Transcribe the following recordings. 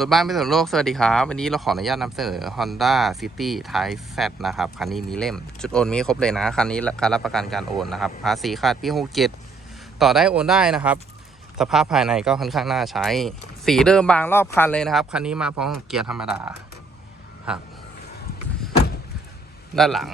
รถบ้านพิษณุโลก สวัสดีครับ วันนี้เราขออนุญาตนำเสนอ Honda City Type Z นะครับ คันนี้มีเล่ม จุดโอนมีครบเลยนะ คันนี้การรับประกันการโอนนะครับ ภาษีขาดปี67ต่อได้โอนได้นะครับ สภาพภายในก็ค่อนข้างน่าใช้ สีเดิมบางรอบคันเลยนะครับ คันนี้มาพร้อมเกียร์ธรรมดาครับ ด้านหลัง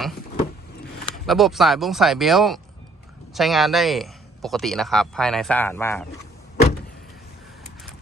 ระบบสายบงสายเบลใช้งานได้ปกตินะครับ ภายในสะอาดมาก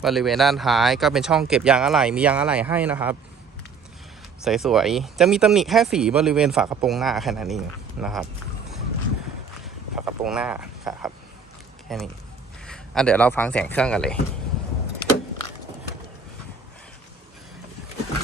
บริเวณด้านท้ายก็เป็นช่องเก็บยางอะไหล่มียางอะไหล่ให้นะครับ สวยๆ จะมีตำหนิแค่สีบริเวณฝากระโปรงหน้าแค่นั้นเองนะครับ ฝากระโปรงหน้าครับ แค่นี้อะเดี๋ยวเราฟังเสียงเครื่องกันเลย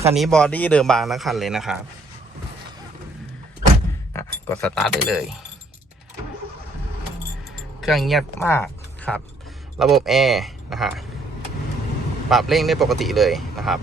คันนี้บอดี้เดิมบางทั้งคันเลยนะครับกดสตาร์ทได้เลย เครื่องเงียบมากครับ ระบบแอร์นะฮะ ปรับเร่งได้ปกติเลยนะครับ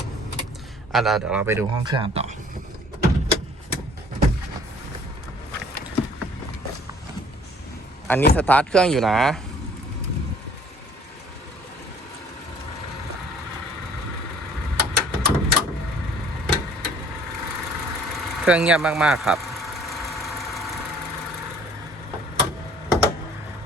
อะเดี๋ยวเราไปดูห้องเครื่องต่อ อันนี้สตาร์ทเครื่องอยู่นะเครื่องเงียบมาก ๆ ครับ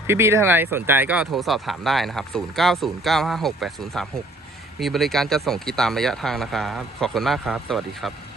พี่บีท่านใดสนใจก็โทรสอบถามได้นะครับ 0909568036 มีบริการจะส่งคิดตามระยะทางนะครับ ขอบคุณมากครับ สวัสดีครับ